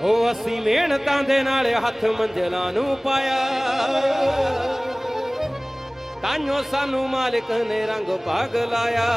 ਉਹ ਅਸੀਂ ਮਿਹਨਤਾਂ ਦੇ ਨਾਲ ਹੱਥ ਮੰਜ਼ਲਾਂ ਨੂੰ ਪਾਇਆ। ਤਾਈਓ ਸਾਨੂੰ ਮਾਲਕ ਨੇ ਰੰਗ ਭਾਗ ਲਾਇਆ।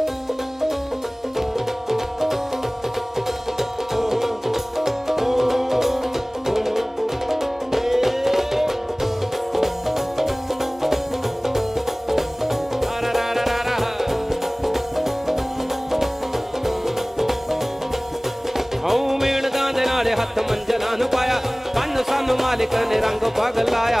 ਹਉ ਮਿਹਨਤਾਂ ਦੇ ਨਾਲ ਹੱਥ ਮੰਜ਼ਲਾਂ ਨੂੰ ਪਾਇਆ, ਕੰਨ ਸਾਨੂੰ ਮਾਲਕ ਨੇ ਰੰਗ ਪਗ ਲਾਇਆ।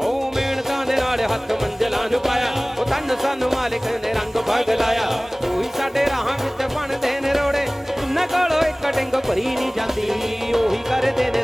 ਹਉ ਮਿਹਨਤਾਂ ਦੇ ਨਾਲ ਹੱਥ ਮੰਜ਼ਲਾਂ ਨੂੰ ਪਾਇਆ, ਉਹ ਤਨ ਸਾਨੂੰ ਮਾਲਕ ਨੇ ਰੰਗ ਪਗ ਲਾਇਆ। ਉਹੀ ਸਾਡੇ ਰਾਹਾਂ ਵਿੱਚ ਬਣਦੇ ਨੇ ਰੋੜੇ ਉਹਨਾਂ ਕੋਲੋਂ ਇੱਕ ਡਿੰਗ ਭਰੀ ਨਹੀਂ ਜਾਂਦੀ, ਉਹੀ ਕਰਦੇ ਨੇ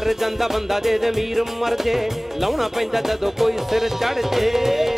ਮਰ ਜਾਂਦਾ ਬੰਦਾ ਜੇ ਜ਼ਮੀਰ ਮਰ ਜੇ। ਲਾਉਣਾ ਪੈਂਦਾ ਜਦੋਂ ਕੋਈ ਸਿਰ ਚੜ ਜੇ।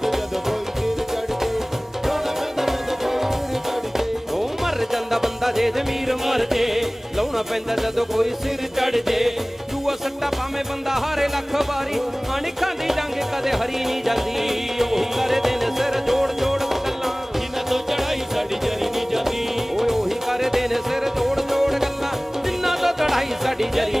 ਮਰ ਜਾਂਦਾ ਬੰਦਾ ਜੇ ਜ਼ਮੀਰ ਮਰ ਜੇ। ਲਾਉਣਾ ਪੈਂਦਾ ਜਦੋਂ ਕੋਈ ਸਿਰ ਚੜ ਜੇ। ਦੂਆ ਸੱਟਾ ਭਾਵੇਂ ਬੰਦਾ ਹਾਰੇ ਲੱਖ ਵਾਰੀ। ਅਣਖਾਂ ਦੀ ਜੰਗ ਕਦੇ ਹਰੀ ਨਹੀਂ ਜਾਂਦੀ। ਉਹੀ ਕਰਦੇ ਨੇ ਸਿਰ ਜੋੜ ਜੋੜ ਗੱਲਾਂ। ਜਿੰਨਾ ਤੋਂ ਚੜਾਈ ਸਾਡੀ ਜਰੀ ਨਹੀਂ ਜਾਂਦੀ। ਓਏ ਉਹੀ ਕਰਦੇ ਨੇ ਸਿਰ ਜੋੜ ਜੋੜ ਗੱਲਾਂ। ਜਿੰਨਾ ਤੋਂ ਚੜਾਈ ਸਾਡੀ ਜਰੀ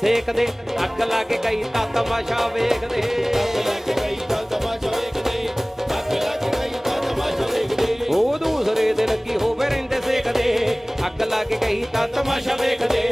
ਸੇਕਦੇ, ਅੱਗ ਲਾ ਕੇ ਕਈ ਤਾਂ ਤਮਾਸ਼ਾ ਵੇਖਦੇ। ਲੱਗ ਗਈ ਤਾਂ ਤਮਾਸ਼ਾ ਵੇਖਦੇ ਅੱਗ ਲੱਗ ਗਈ ਤਾਂ ਤਮਾਸ਼ਾ ਵੇਖਦੇ ਉਹ ਦੂਸਰੇ ਤੇ ਲੱਗੀ ਹੋਵੇ ਰਹਿੰਦੇ ਸੇਕਦੇ, ਅੱਗ ਲਾ ਕੇ ਕਈ ਤਾਂ ਤਮਾਸ਼ਾ ਵੇਖਦੇ।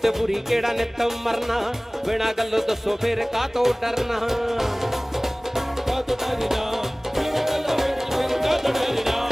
ਜਾਗੀ ਉੱਤੇ ਬੁਰੀ ਕਿਹੜਾ ਨਿੱਤ ਮਰਨਾ? ਬਿਨਾ ਗੱਲੋਂ ਦੱਸੋ ਫਿਰ ਕਾਤੋਂ ਡਰਨਾ? ਡਰਨਾ ਬਿਨਾਂ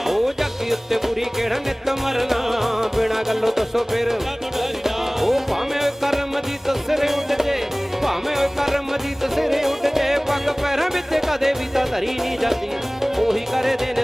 ਉਹ ਜਾਗੀ ਉੱਤੇ ਬੁਰੀ ਕਿਹੜਾ ਨਿੱਤ ਮਰਨਾ? ਬਿਨਾ ਗੱਲੋਂ ਦੱਸੋ ਫਿਰ। ਉਹ ਭਾਵੇਂ ਕਰਮ ਦੀ ਤਸਰੇ ਉੱਡ ਜੇ, ਭਾਵੇਂ ਕਰਮ ਦੀ ਤਸਰੇ ਉੱਡ ਜੇ, ਪੱਗ ਪੈਰਾਂ ਵਿੱਚ ਕਦੇ ਵੀ ਤਾਂ ਧਰੀ ਨਹੀਂ ਜਾਂਦੀ। ਉਹੀ ਕਰਦੇ ਦੇ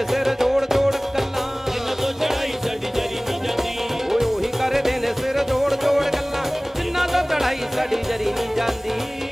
ਸੜੀ ਜਰੀ ਨਹੀਂ ਜਾਂਦੀ।